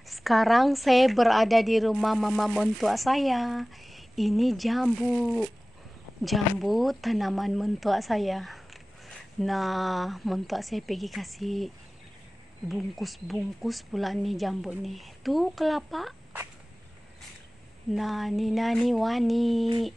Sekarang saya berada di rumah mama mentua saya. Ini jambu. Jambu tanaman mentua saya. Nah, mentua saya pergi kasih bungkus-bungkus pula nih jambu nih. Tuh kelapa. Nani nani wani.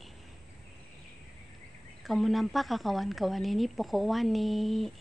Kamu nampak kawan-kawan ini pokok wani.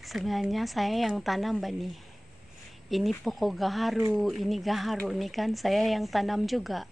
Sebenarnya saya yang tanam bani ini pokok gaharu ini gaharu ini kan saya yang tanam juga.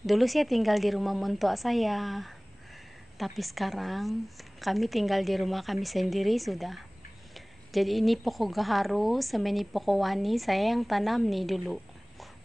Dulu saya tinggal di rumah mentua saya. Tapi sekarang kami tinggal di rumah kami sendiri sudah. Jadi ini pokok gaharu semeni pokok wani saya yang tanam nih dulu.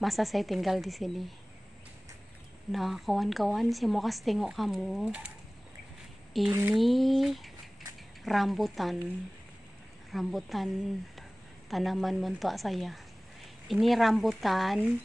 Masa saya tinggal di sini. Nah kawan-kawan saya mau kasih tengok kamu. Ini rambutan. Rambutan tanaman mentua saya. Ini rambutan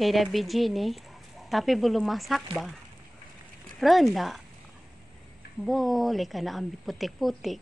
tidak biji nih tapi belum masak bah rendah. Boleh karena ambil putik-putik.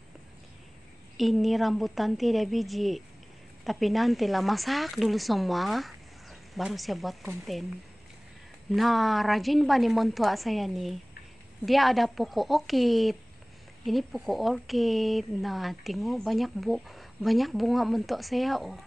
Ini rambutan tidak biji tapi nantilah masak dulu semua baru saya buat konten. Nah rajin bani mentua saya nih. Dia ada pokok orchid ini pokok orchid nah tengok banyak bu banyak bunga bentuk saya oh.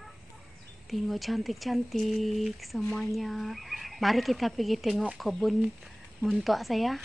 Tengok cantik-cantik semuanya. Mari kita pergi tengok kebun mentok saya.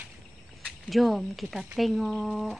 Jom kita tengok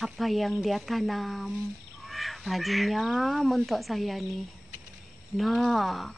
apa yang dia tanam. Rajinnya mentok saya nih nah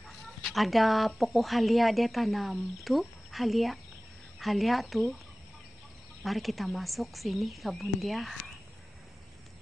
ada pokok halia dia tanam. Tuh halia halia tuh mari kita masuk sini kebun dia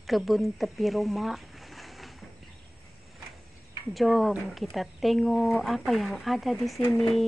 kebun tepi rumah Jom kita tengok apa yang ada di sini.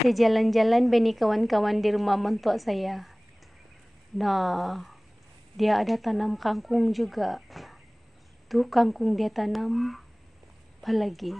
Saya jalan-jalan beni kawan-kawan di rumah mentua saya. Nah, dia ada tanam kangkung juga. Tuh kangkung dia tanam. Apa lagi?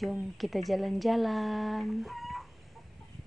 Jom kita jalan-jalan.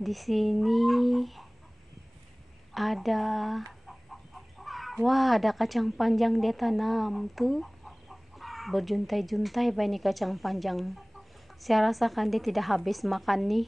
Di sini ada. Wah, ada kacang panjang dia tanam tuh. Berjuntai-juntai ini kacang panjang. Saya rasakan dia tidak habis makan nih.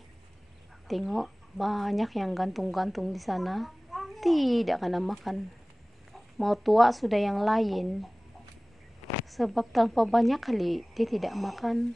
Tengok banyak yang gantung-gantung di sana. Tidak kena makan. Mau tua sudah yang lain. Sebab tanpa banyak kali dia tidak makan.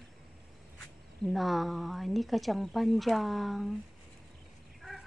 Nah ini kacang panjang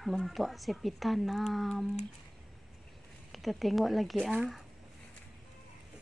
mentok sepi tanam. Kita tengok lagi ah.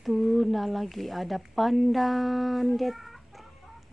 Tuna lagi ada pandan. Dia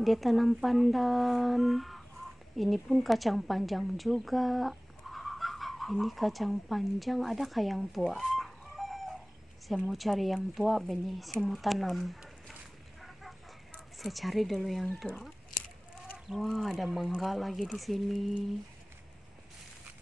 dia tanam pandan. Ini pun kacang panjang juga. Ini kacang panjang ada yang tua? Saya mau cari yang tua benih saya mau tanam. Saya cari dulu yang tua. Wah ada mangga lagi di sini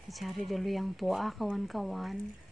cari dulu yang tua kawan-kawan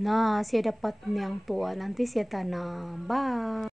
Nah, saya dapat yang tua, nanti saya tanam. Bye.